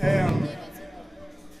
Eh,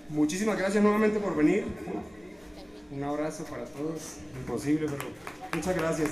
muchísimas gracias nuevamente por venir. Un abrazo para todos. Imposible, pero muchas gracias.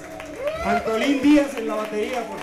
Antolín Díaz en la batería, por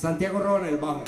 Santiago Roa en el bajo.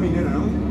mineira não?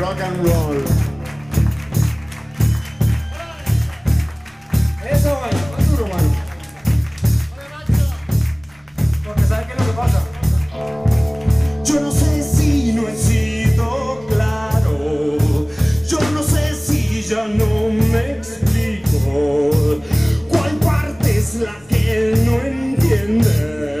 Me explico. ¿Cuál parte es la que no entienden?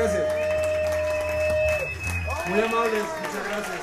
gracias. Muy amables, muchas gracias.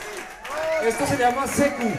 Esto se llama Secu.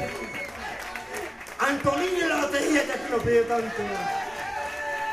Antonio la batería ya que lo pide tanto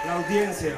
la audiencia.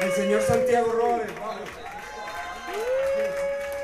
El señor Santiago Robles.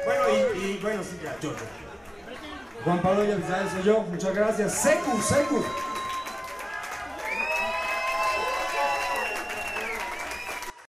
Bueno, y, y, bueno, sí, ya, yo, yo. Juan Pablo Villavizal soy yo, muchas gracias. Secu, Secu.